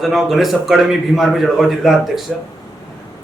माझं नाव गणेश सपकाळे मी भीम आर्मी जळगाव जिल्हा अध्यक्ष.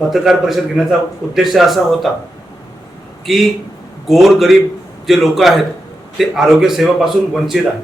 पत्रकार परिषद घेण्याचा उद्देश असा होता की गोर गरीब जे लोक आहेत ते आरोग्य सेवेपासून वंचित आहेत.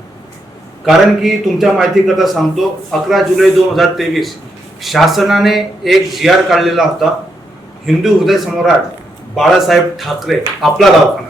कारण की तुमच्या माहितीकरता सांगतो अकरा जुलै दोन हजार तेवीस शासनाने एक जी आर काढलेला होता. हिंदू हृदय सम्राट बाळासाहेब ठाकरे आपला दवाखाना.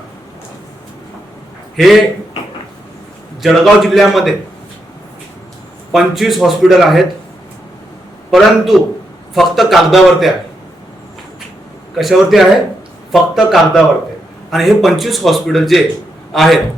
हे जळगाव जिल्ह्यामध्ये पंचवीस हॉस्पिटल आहेत. परंतु फक्त कागदावरती आहे. कशावरती आहे? फक्त कागदावरती. आणि हे पंचवीस हॉस्पिटल जे आहेत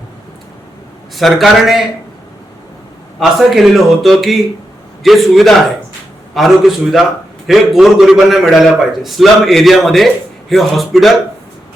सरकारने असं केलेलं होतं की जे सुविधा आहे आरोग्य सुविधा हे गोरगरिबांना मिळायला पाहिजे. स्लम एरियामध्ये हे हॉस्पिटल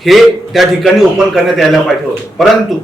हे त्या ठिकाणी ओपन करण्यात यायला पाहिजे होतं. परंतु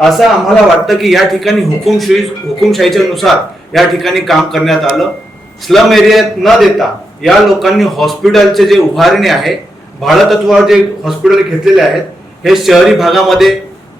असं आम्हाला वाटतं की या ठिकाणी हुकुमशाही हुकुमशाहीच्या नुसार या ठिकाणी काम करण्यात आलं. स्लम एरियात न देता या लोकांनी हॉस्पिटलचे जे उभारणी आहे भाडतत्वावर जे हॉस्पिटल घेतलेले आहेत हे शहरी भागामध्ये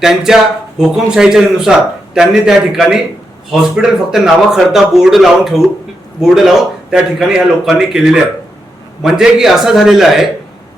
त्यांच्या हुकुमशाहीच्या नुसार त्यांनी त्या ठिकाणी हॉस्पिटल फक्त नावाकरता बोर्ड लावून ठेवू बोर्ड लावून त्या ठिकाणी ह्या लोकांनी केलेले आहेत. म्हणजे की असं झालेलं आहे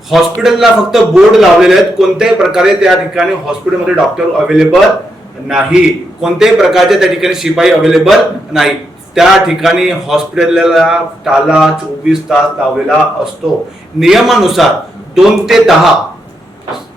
हॉस्पिटलला फक्त बोर्ड लावलेले आहेत कोणत्याही प्रकारे त्या ठिकाणी हॉस्पिटलमध्ये डॉक्टर अवेलेबल नाही कोणत्याही प्रकारचे त्या ठिकाणी शिपाई अवेलेबल नाही. त्या ठिकाणी हॉस्पिटलला ताला चोवीस तास लावलेला असतो. नियमानुसार दोन ते दहा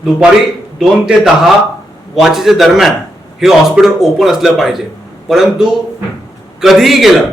दुपारी दोन ते दहा वाचेच्या दरम्यान हे हॉस्पिटल ओपन असलं पाहिजे. परंतु कधीही गेलं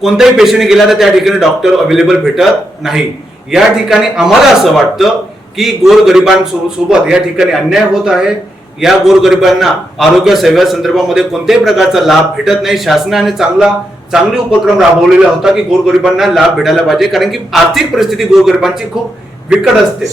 कोणताही पेशंट गेला तर त्या ठिकाणी डॉक्टर अवेलेबल भेटत नाही. या ठिकाणी आम्हाला असं वाटतं की गोरगरिबांसोबत या ठिकाणी अन्याय होत आहे. या गोरगरिबांना आरोग्य सेवा संदर्भामध्ये कोणत्याही प्रकारचा लाभ भेटत नाही. शासनाने चांगला चांगली उपक्रम राबवलेला होता की गोरगरिबांना लाभ भेटायला पाहिजे. कारण की आर्थिक परिस्थिती गोरगरिबांची खूप बिकट असते.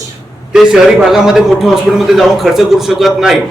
ते शहरी भागामध्ये मोठ्या हॉस्पिटलमध्ये जाऊन खर्च करू शकत नाही.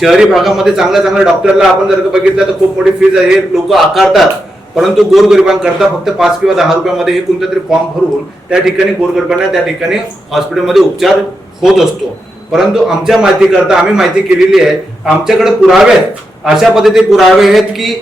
शहरी भागामध्ये चांगल्या चांगल्या डॉक्टरला आपण जर बघितलं तर खूप मोठी फीज आहे. हे लोक आकारतात. परंतु गोरगरिबांकरता फक्त पाच किंवा दहा रुपयामध्ये हे कोणता तरी फॉर्म भरून त्या ठिकाणी गोरगरिबांना त्या ठिकाणी हॉस्पिटलमध्ये उपचार होत असतो. परंतु आमच्या माहितीकरता आम्ही माहिती केलेली आहे. आमच्याकडे पुरावे आहेत. अशा पद्धती पुरावे आहेत की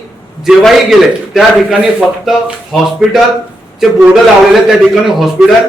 जेव्हाही गेले त्या ठिकाणी फक्त हॉस्पिटलचे बोर्ड लावलेले त्या ठिकाणी हॉस्पिटल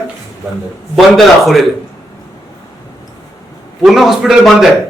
बंद. दाखवलेले. पूर्ण हॉस्पिटल बंद आहे.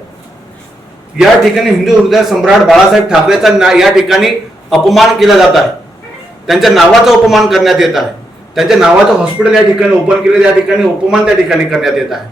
या ठिकाणी हिंदू हृदय सम्राट बाळासाहेब ठाकरेचा या ठिकाणी अपमान केला जात आहे. त्यांच्या नावाचा अपमान करण्यात येत आहे. त्यांच्या नावाचं हॉस्पिटल या ठिकाणी ओपन केले त्या ठिकाणी अपमान त्या ठिकाणी करण्यात येत आहे.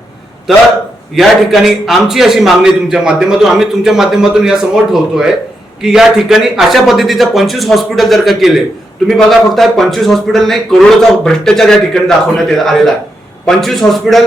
तर या ठिकाणी आमची अशी मागणी तुमच्या माध्यमातून. आम्ही तुमच्या माध्यमातून या समोर ठेवतोय की या ठिकाणी अशा पद्धतीचं पंचवीस हॉस्पिटल जर का केले तुम्ही बघा फक्त पंचवीस हॉस्पिटल नाही करोडोचा भ्रष्टाचार या ठिकाणी दाखवण्यात आलेला आहे. पंचवीस हॉस्पिटल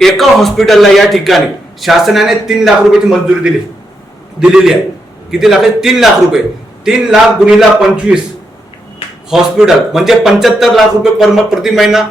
एका हॉस्पिटलला या ठिकाणी शासनाने तीन लाख रुपयाची मंजुरी दिली. दिलेली आहे. किती लाख आहे? तीन लाख रुपये. तीन लाख गुणिला पंचवीस हॉस्पिटल म्हणजे पंच्याहत्तर लाख रुपये पर प्रति महिना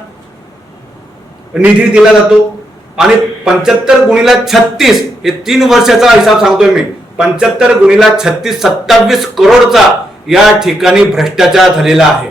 निधी दिला जातो. आणि पंच्याहत्तर गुणिला छत्तीस हे तीन वर्षाचा हिसाब सांगतोय मी. पंच्याहत्तर गुणिला छत्तीस सत्तावीस करोडचा या ठिकाणी भ्रष्टाचार झालेला आहे.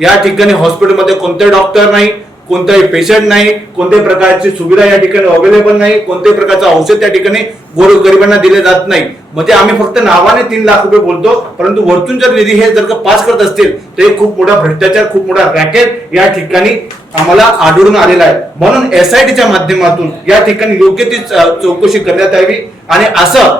या ठिकाणी हॉस्पिटलमध्ये कोणते डॉक्टर नाही. कोणताही पेशंट नाही कोणत्याही प्रकारची सुविधा या ठिकाणी अवेलेबल नाही कोणत्याही प्रकारचं औषध त्या ठिकाणी गोरगरिबांना दिले जात नाही. म्हणजे आम्ही फक्त नावाने तीन लाख रुपये बोलतो परंतु वरतून जर निधी हे जर का पास करत असतील तर हे खूप मोठा भ्रष्टाचार खूप मोठा रॅकेट या ठिकाणी आम्हाला आढळून आलेला आहे. म्हणून एस आय टीच्या माध्यमातून या ठिकाणी योग्य ती च- चौकशी करण्यात यावी. आणि असं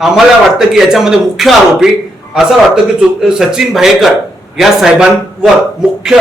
आम्हाला वाटतं की याच्यामध्ये मुख्य आरोपी असं वाटतं की सचिन भायेकर या साहेबांवर मुख्य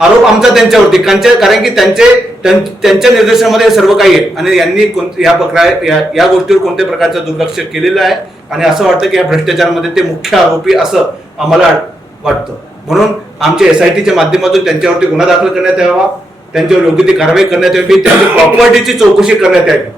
आरोप आमचा त्यांच्यावरती. कांच्या- कारण की त्यांचे त्यां- त्यांच्या निर्देशनामध्ये सर्व काही आहे. आणि यांनी या प्रकार या- या गोष्टीवर कोणत्या प्रकारचं दुर्लक्ष केलेलं आहे? आणि असं वाटतं की या भ्रष्टाचारामध्ये ते मुख्य आरोपी असं आम्हाला वाटतं. म्हणून आमच्या एस आय टीच्या माध्यमातून त्यांच्यावरती गुन्हा दाखल करण्यात यावा. त्यांच्यावर योग्य ती कारवाई करण्यात यावी. त्यांच्या प्रॉपर्टीची चौकशी करण्यात यावी.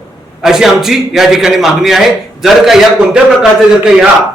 अशी आमची या ठिकाणी मागणी आहे. जर का या कोणत्या प्रकारचे जर का या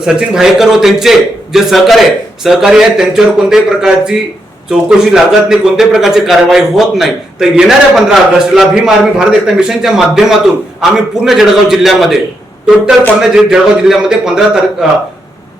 सचिन भायेकर व त्यांचे जे सहकार्य आहे सहकारी आहेत त्यांच्यावर कोणत्याही प्रकारची चौकशी लागत नाही कोणत्याही प्रकारची कारवाई होत नाही. तर येणाऱ्या पंधरा ऑगस्टला भीम आर्मी भारत एकता मिशनच्या माध्यमातून आम्ही पूर्ण जळगाव जिल्ह्यामध्ये टोटल पंधरा जळगाव जिल्ह्यामध्ये पंधरा तारीख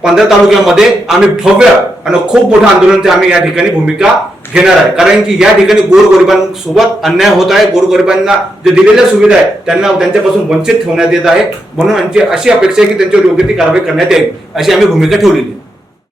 पंधरा तालुक्यामध्ये आम्ही भव्य आणि खूप मोठं आंदोलनाची आम्ही या ठिकाणी भूमिका घेणार आहे. कारण की या ठिकाणी गोरगरिबांसोबत अन्याय होत आहे. गोरगरिबांना जे दिलेल्या सुविधा आहेत त्यांना त्यांच्यापासून वंचित ठेवण्यात येत आहे. म्हणून आमची अशी अपेक्षा आहे की त्यांच्यावर योग्य ती कारवाई करण्यात येईल अशी आम्ही भूमिका ठेवलेली आहे.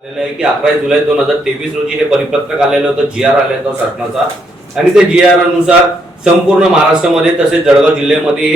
आलेलं आहे की अकरा जुलै दोन हजार तेवीस रोजी हे परिपत्रक आलेलं होतं जी आर आलेलं होतं शासनाचा. आणि ते जी आर अनुसार संपूर्ण महाराष्ट्रामध्ये तसेच जळगाव जिल्ह्यामध्ये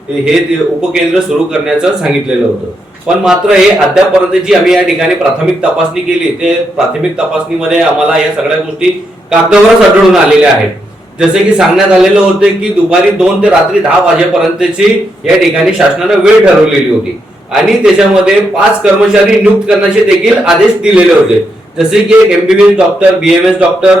हे उपकेंद्र सुरू करण्याचं सांगितलेलं होतं. पण मात्र हे अद्यापपर्यंत जी आम्ही या ठिकाणी प्राथमिक तपासणी केली ते प्राथमिक तपासणीमध्ये आम्हाला या सगळ्या गोष्टी कागदावरच आढळून आलेल्या आहेत. जसे की सांगण्यात आलेलं होते की दुपारी दोन ते रात्री दहा वाजेपर्यंतची या ठिकाणी शासनानं वेळ ठरवलेली होती. आणि त्याच्यामध्ये पाच कर्मचारी नियुक्त करण्याचे देखील आदेश दिलेले होते. जसे की एक एमबीबीएस डॉक्टर बीएमएस डॉक्टर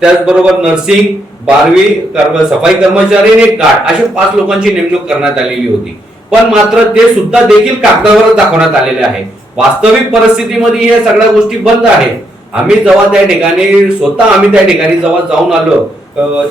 त्याचबरोबर नर्सिंग बारवी कर्म- सफाई कर्मचारी आणि एक गार्ड अशा पाच लोकांची नेमणूक करण्यात आलेली होती. पण मात्र ते सुद्धा देखील कागदावरच दाखवण्यात आलेले आहे. वास्तविक परिस्थितीमध्ये या सगळ्या गोष्टी बंद आहेत. आम्ही जेव्हा त्या ठिकाणी स्वतः आम्ही त्या ठिकाणी जेव्हा जाऊन आलो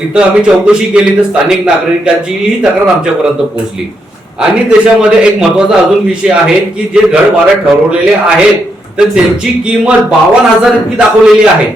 तिथं आम्ही चौकशी केली तर स्थानिक नागरिकांची ही तक्रार आमच्यापर्यंत पोहोचली. आणि त्याच्यामध्ये एक महत्त्वाचा अजून विषय आहे की जे घर ठरवलेले आहेत तर त्यांची किंमत बावन्न हजार इतकी दाखवलेली आहे.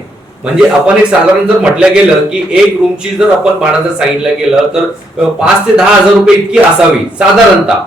म्हणजे आपण एक साधारण जर म्हटलं गेलं की एक रूमची जर आपण भाडं जर सांगितलं गेलं तर पाच ते दहा हजार रुपये इतकी असावी साधारणतः.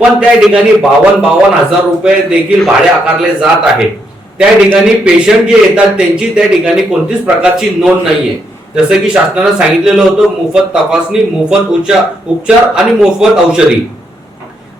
पण त्या ठिकाणी बावन्न बावन्न हजार रुपये देखील भाडे आकारले जात आहेत. त्या ठिकाणी पेशंट जे येतात त्यांची त्या ठिकाणी कोणतीच प्रकारची नोंद नाहीये. जसं की शासनानं सांगितलेलं होतं मोफत तपासणी मोफत उपचार उपचार आणि मोफत औषधी.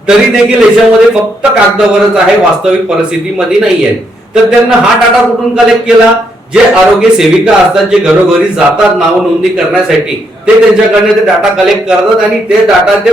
तरी देखील याच्यामध्ये फक्त कागदावरच आहे वास्तविक परिस्थितीमध्ये नाहीये. तर त्यांना हा डाटा कुठून कलेक्ट केला? जे आरोग्य सेविका असतात जे घरोघरी जातात नाव नोंदणी करण्यासाठी ते त्यांच्याकडनं ते डाटा कलेक्ट करतात आणि ते डाटा ते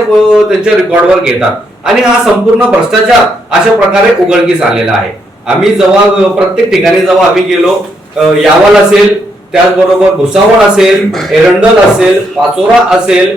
त्यांच्या रेकॉर्डवर घेतात. आणि हा संपूर्ण भ्रष्टाचार अशा प्रकारे उघडकीस आलेला आहे. आम्ही जेव्हा प्रत्येक ठिकाणी जेव्हा आम्ही गेलो अं, यावल असेल त्याचबरोबर भुसावळ असेल एरंडल असेल पाचोरा असेल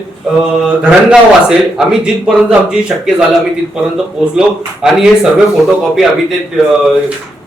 धरणगाव असेल आम्ही जिथपर्यंत आमची शक्य झालं आम्ही तिथपर्यंत पोहोचलो आणि हे सर्व फोटोकॉपी आम्ही ते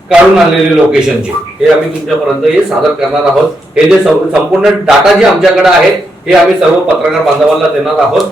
काढून आणलेले लोकेशनचे हे आम्ही तुमच्यापर्यंत हे सादर करणार आहोत. हे जे संपूर्ण डाटा जे आमच्याकडे आहेत हे आम्ही सर्व पत्रकार बांधवांना देणार आहोत.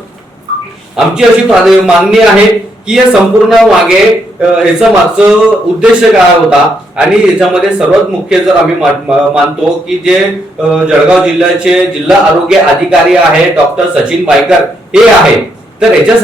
आमची अशी मागणी आहे की या संपूर्ण मागे याचा मागचं उद्देश काय होता? आणि याच्यामध्ये सर्वात मुख्य जर आम्ही मानतो की जे जळगाव जिल्ह्याचे जिल्हा आरोग्य अधिकारी आहे डॉक्टर सचिन बायकर हे आहे. तर याच्या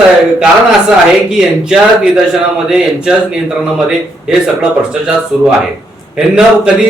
कारण असं आहे की यांच्या निदर्शनामध्ये यांच्याच नियंत्रणामध्ये हे सगळं भ्रष्टाचार सुरू आहे. यांना कधी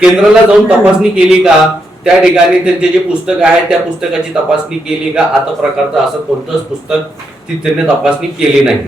केंद्राला जाऊन तपासणी केली का? त्या ठिकाणी त्यांचे जे पुस्तक आहे त्या पुस्तकाची तपासणी केली का? आता प्रकारचं असं कोणतंच पुस्तक ती त्यांनी तपासणी केली नाही.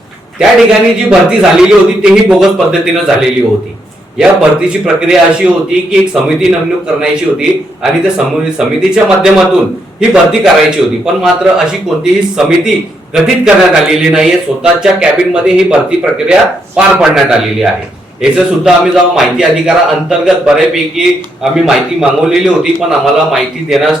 त्या ठिकाणी जी भरती झालेली होती तेही बोगस पद्धतीनं झालेली होती. या भरतीची प्रक्रिया अशी होती की एक समिती नेमणूक करण्याची होती आणि त्या समितीच्या माध्यमातून ही भरती करायची होती. पण मात्र अशी कोणतीही समिती गठीत करण्यात आलेली नाहीये. स्वतःच्या कॅबिनमध्ये ही भरती प्रक्रिया पार पाडण्यात आलेली आहे. याचं सुद्धा आम्ही जेव्हा माहिती अधिकारा अंतर्गत बऱ्यापैकी आम्ही माहिती मागवलेली होती पण आम्हाला माहिती देण्यास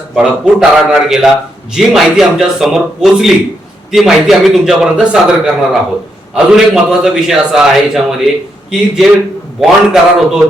भरपूर टाळाटाळ केला जी माहिती आमच्यासमोर पोहोचली ती माहिती आम्ही तुमच्यापर्यंत सादर करणार आहोत. अजून एक महत्त्वाचा विषय असा आहे याच्यामध्ये की जे बॉन्ड करार होतो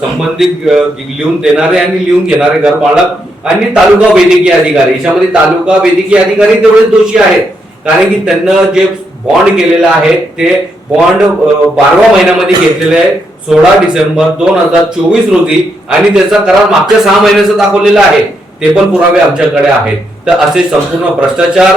संबंधित लिहून देणारे आणि लिहून घेणारे घर मालक आणि तालुका वैद्यकीय अधिकारी याच्यामध्ये तालुका वैद्यकीय अधिकारी तेवढेच दोषी आहेत. कारण की त्यांना जे बॉन्ड केलेलं आहे ते बॉन्ड बारवा महिन्यामध्ये घेतलेले आहे सोळा डिसेंबर दोन हजार चोवीस रोजी आणि त्याचा करार मागच्या सहा महिन्याचा दाखवलेला आहे. ते पण पुरावे आमच्याकडे आहेत. तर असे संपूर्ण भ्रष्टाचार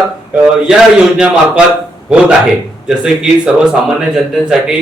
या योजनेमार्फत होत आहे. जसे की सर्वसामान्य जनतेसाठी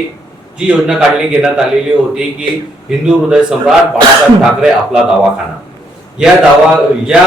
जी योजना काढली घेण्यात आलेली होती की हिंदू हृदय सम्राट बाळासाहेब ठाकरे आपला दवाखाना. या दावा या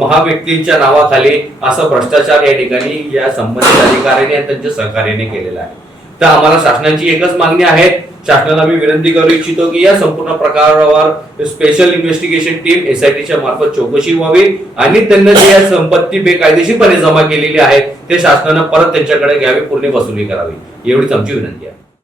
महाव्यक्तींच्या नावाखाली असं भ्रष्टाचार या ठिकाणी या संबंधित अधिकाऱ्यांनी त्यांच्या सहकार्याने केलेला आहे. तर आम्हाला शासनाची एकच मागणी आहे. शासनाला मी विनंती करू इच्छितो की या संपूर्ण प्रकारावर स्पेशल इन्व्हेस्टिगेशन टीम एसआयटीच्या मार्फत चौकशी व्हावी आणि त्यांना जे या संपत्ती बेकायदेशीरपणे जमा केलेली आहे ते शासनानं परत त्यांच्याकडे घ्यावी पूर्ण वसुली करावी. एवढीच आमची विनंती आहे.